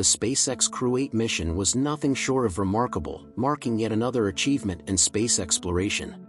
the SpaceX Crew 8 mission was nothing short of remarkable, marking yet another achievement in space exploration.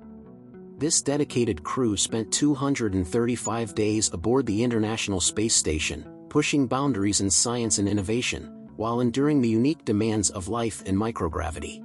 This dedicated crew spent 235 days aboard the International Space Station, pushing boundaries in science and innovation, while enduring the unique demands of life in microgravity.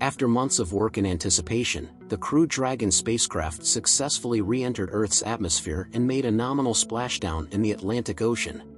After months of work and anticipation, the Crew Dragon spacecraft successfully re-entered Earth's atmosphere and made a nominal splashdown in the Atlantic Ocean.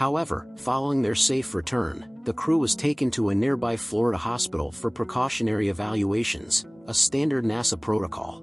However, following their safe return, the crew was taken to a nearby Florida hospital for precautionary evaluations, a standard NASA protocol.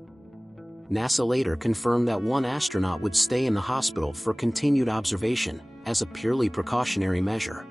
NASA later confirmed that one astronaut would stay in the hospital for continued observation, as a purely precautionary measure.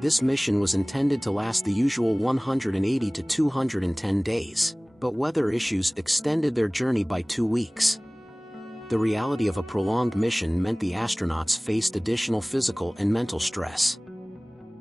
This mission was intended to last the usual 180 to 210 days, but weather issues extended their journey by two weeks. The reality of a prolonged mission meant the astronauts faced additional physical and mental stress.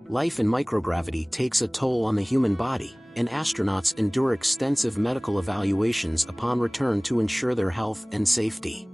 Life in microgravity takes a toll on the human body, and astronauts endure extensive medical evaluations upon return to ensure their health and safety.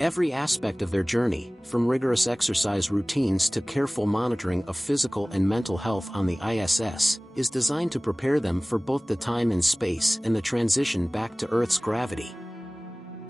Every aspect of their journey, from rigorous exercise routines to careful monitoring of physical and mental health on the ISS, is designed to prepare them for both the time in space and the transition back to Earth's gravity.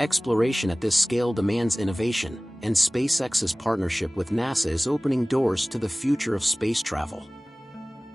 Exploration at this scale demands innovation, and SpaceX's partnership with NASA is opening doors to the future of space travel.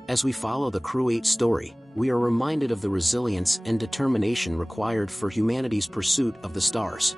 As we follow the Crew 8 story, we are reminded of the resilience and determination required for humanity's pursuit of the stars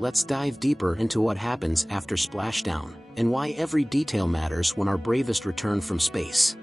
let's dive deeper into what happens after splashdown, and why every detail matters when our bravest return from space.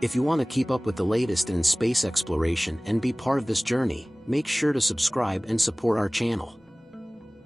If you want to keep up with the latest in space exploration and be part of this journey, make sure to subscribe and support our channel.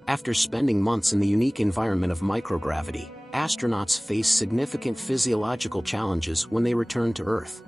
After spending months in the unique environment of microgravity, astronauts face significant physiological challenges when they return to Earth.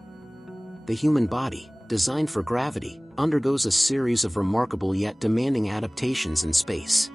The human body, designed for gravity, undergoes a series of remarkable yet demanding adaptations in space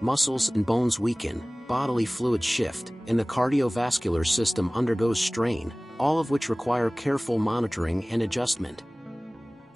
muscles and bones weaken, bodily fluids shift, and the cardiovascular system undergoes strain, all of which require careful monitoring and adjustment.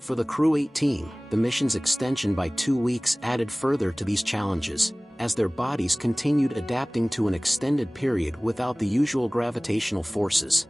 For the Crew 18, the mission's extension by two weeks added further to these challenges, as their bodies continued adapting to an extended period without the usual gravitational forces.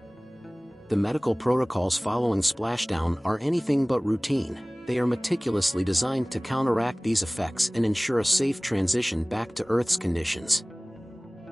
The medical protocols following splashdown are anything but routine, they are meticulously designed to counteract these effects and ensure a safe transition back to Earth's conditions.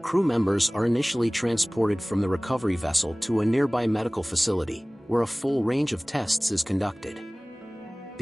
Crew members are initially transported from the recovery vessel to a nearby medical facility, where a full range of tests is conducted.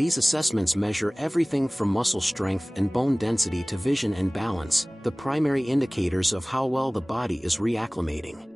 These assessments measure everything from muscle strength and bone density to vision and balance, the primary indicators of how well the body is reacclimating.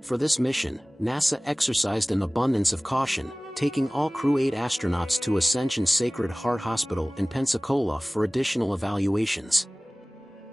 For this mission, NASA exercised an abundance of caution, taking all Crew 8 astronauts to Ascension Sacred Heart Hospital in Pensacola for additional evaluations.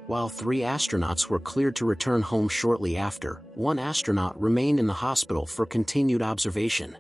While three astronauts were cleared to return home shortly after, one astronaut remained in the hospital for continued observation.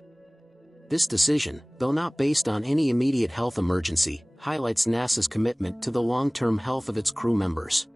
This decision, though not based on any immediate health emergency, highlights NASA's commitment to the long-term health of its crew members.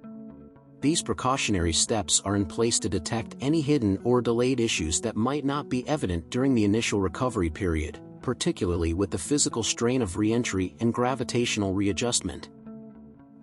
These precautionary steps are in place to detect any hidden or delayed issues that might not be evident during the initial recovery period, particularly with the physical strain of reentry and gravitational readjustment.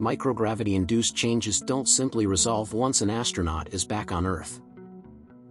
Microgravity-induced changes don't simply resolve once an astronaut is back on Earth.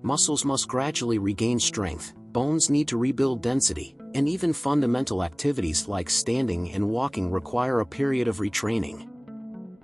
Muscles must gradually regain strength, bones need to rebuild density, and even fundamental activities like standing and walking require a period of retraining.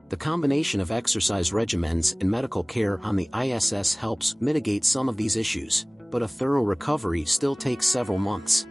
The combination of exercise regimens and medical care on the ISS helps mitigate some of these issues, but a thorough recovery still takes several months.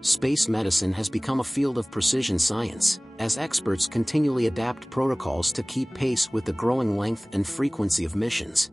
Space medicine has become a field of precision science, as experts continually adapt protocols to keep pace with the growing length and frequency of missions.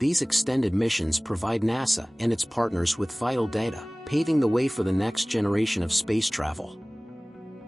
These extended missions provide NASA and its partners with vital data, paving the way for the next generation of space travel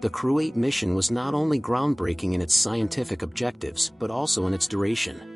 the Crew 8 mission was not only groundbreaking in its scientific objectives but also in its duration.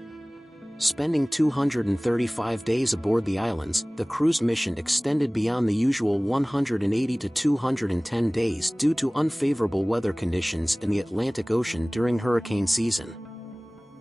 Spending 235 days aboard the ISS, the crew's mission extended beyond the usual 180 to 210 days due to unfavorable weather conditions in the Atlantic Ocean during hurricane season.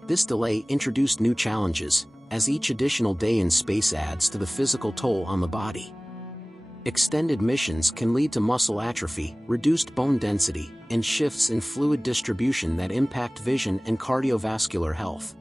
This delay introduced new challenges, as each additional day in space adds to the physical toll on the body. Extended missions can lead to muscle atrophy, reduced bone density, and shifts in fluid distribution that impact vision and cardiovascular health.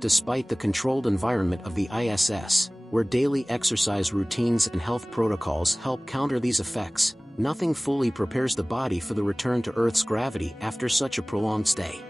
Despite the controlled environment of the ISS, where daily exercise routines and health protocols help counter these effects, nothing fully prepares the body for the return to Earth's gravity after such a prolonged stay.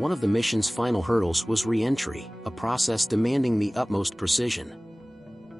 One of the mission's final hurdles was re-entry, a process demanding the utmost precision.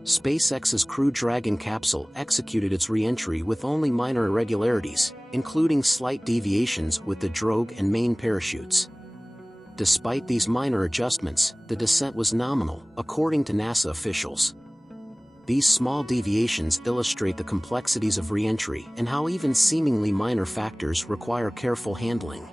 SpaceX's Crew Dragon capsule executed its re-entry with only minor irregularities, including slight deviations with the drogue and main parachutes. Despite these minor adjustments, the descent was nominal, according to NASA officials. These small deviations illustrate the complexities of re-entry and how even seemingly minor factors require careful handling.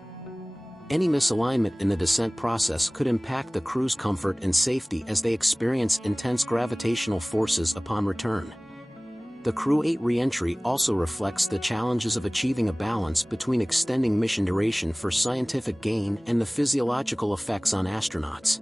Any misalignment in the descent process could impact the crew's comfort and safety as they experience intense gravitational forces upon return. The Crew 8 reentry also reflects the challenges of achieving a balance between extending mission duration for scientific gain and the physiological effects on astronauts.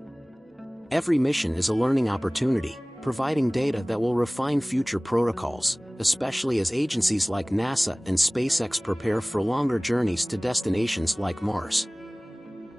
Every mission is a learning opportunity, providing data that will refine future protocols, especially as agencies like NASA and SpaceX prepare for longer journeys to destinations like Mars.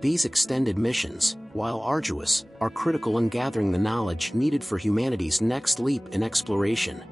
These extended missions, while arduous, are critical in gathering the knowledge needed for humanity's next leap in exploration.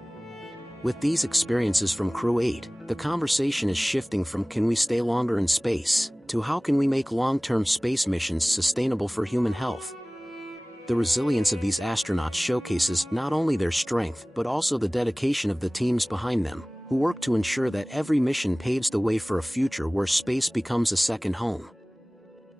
With these experiences from Crew 8, the conversation is shifting from can we stay longer in space, to how can we make long-term space missions sustainable for human health. The resilience of these astronauts showcases not only their strength but also the dedication of the teams behind them, who work to ensure that every mission paves the way for a future where space becomes a second home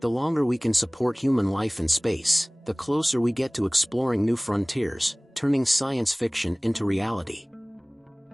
the longer we can support human life in space, the closer we get to exploring new frontiers, turning science fiction into reality.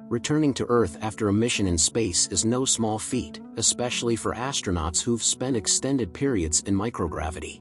Returning to Earth after a mission in space is no small feat, especially for astronauts who've spent extended periods in microgravity.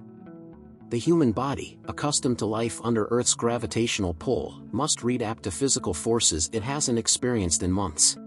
The human body, accustomed to life under Earth's gravitational pull, must readapt to physical forces it hasn't experienced in months.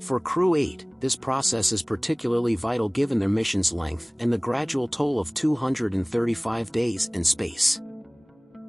For Crew 8, this process is particularly vital given their mission's length and the gradual toll of 235 days in space.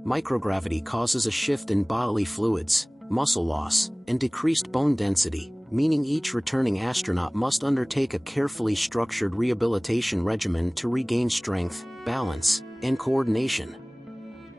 Microgravity causes a shift in bodily fluids, muscle loss, and decreased bone density, meaning each returning astronaut must undertake a carefully structured rehabilitation regimen to regain strength, balance, and coordination.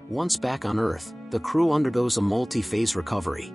Once back on Earth, the crew undergoes a multi-phase recovery,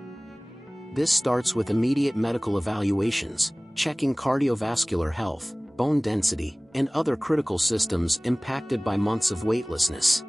this starts with immediate medical evaluations, checking cardiovascular health, bone density, and other critical systems impacted by months of weightlessness.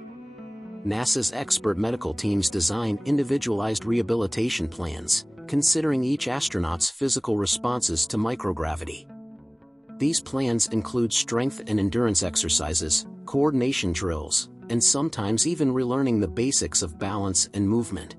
NASA's expert medical teams design individualized rehabilitation plans, considering each astronaut's physical responses to microgravity. These plans include strength and endurance exercises, coordination drills, and sometimes even relearning the basics of balance and movement.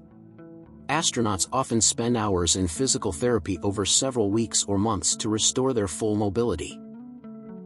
Astronauts often spend hours in physical therapy over several weeks or months to restore their full mobility.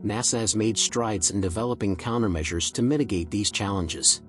NASA has made strides in developing countermeasures to mitigate these challenges.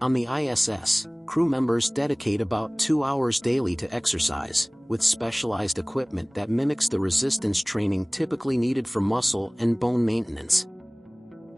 On the ISS, crew members dedicate about two hours daily to exercise, with specialized equipment that mimics the resistance training typically needed for muscle and bone maintenance.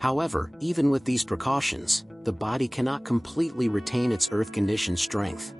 However, even with these precautions, the body cannot completely retain its Earth-conditioned strength.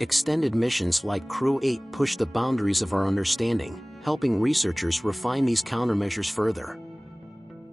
Extended missions like Crew 8 push the boundaries of our understanding, helping researchers refine these countermeasures further.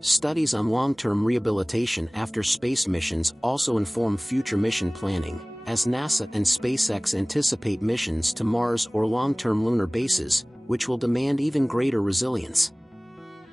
Studies on long-term rehabilitation after space missions also inform future mission planning, as NASA and SpaceX anticipate missions to Mars or long-term lunar bases, which will demand even greater resilience.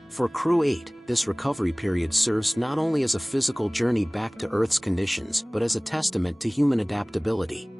For Crew 8, this recovery period serves not only as a physical journey back to Earth's conditions but as a testament to human adaptability.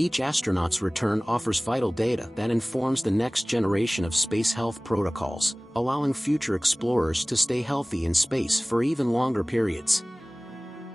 Each astronaut's return offers vital data that informs the next generation of space health protocols, allowing future explorers to stay healthy in space for even longer periods.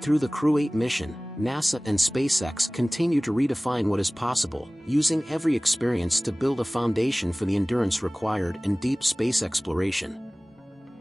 Through the Crew 8 mission, NASA and SpaceX continue to redefine what is possible, using every experience to build a foundation for the endurance required in deep space exploration.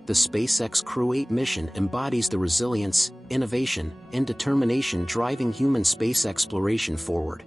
The SpaceX Crew 8 mission embodies the resilience, innovation, and determination driving human space exploration forward.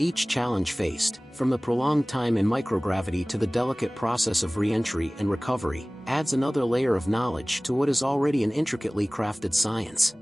Each challenge faced, from the prolonged time in microgravity to the delicate process of re-entry and recovery, adds another layer of knowledge to what is already an intricately crafted science.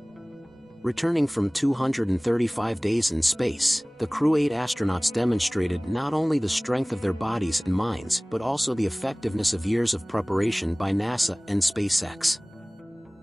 Returning from 235 days in space, the Crew 8 astronauts demonstrated not only the strength of their bodies and minds but also the effectiveness of years of preparation by NASA and SpaceX.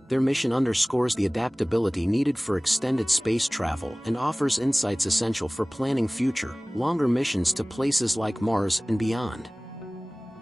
Their mission underscores the adaptability needed for extended space travel and offers insights essential for planning future, longer missions to places like Mars and beyond.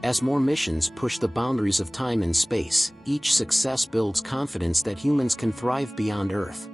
As more missions push the boundaries of time and space, each success builds confidence that humans can thrive beyond Earth.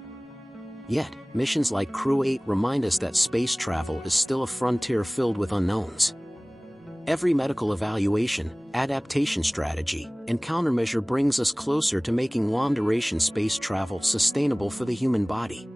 Yet, missions like Crew 8 remind us that space travel is still a frontier filled with unknowns. Every medical evaluation, adaptation strategy, and countermeasure brings us closer to making long-duration space travel sustainable for the human body.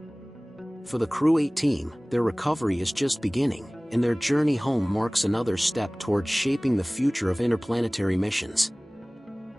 For the Crew 8 team, their recovery is just beginning, and their journey home marks another step towards shaping the future of interplanetary missions.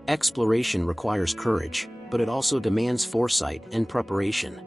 Exploration requires courage, but it also demands foresight and preparation.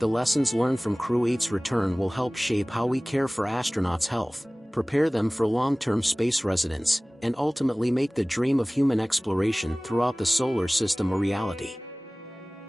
The lessons learned from Crew 8's return will help shape how we care for astronauts' health, prepare them for long-term space residence, and ultimately make the dream of human exploration throughout the solar system a reality.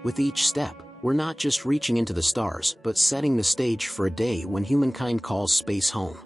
With each step, we're not just reaching into the stars but setting the stage for a day when humankind calls space home.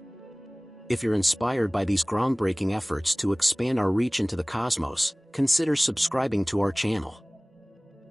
If you're inspired by these groundbreaking efforts to expand our reach into the cosmos, consider subscribing to our channel.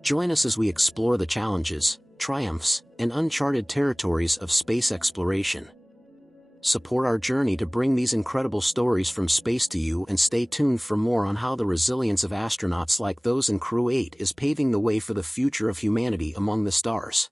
Join us as we explore the challenges, triumphs, and uncharted territories of space exploration support our journey to bring these incredible stories from space to you and stay tuned for more on how the resilience of astronauts like those in Crew 8 is paving the way for the future of humanity among the stars.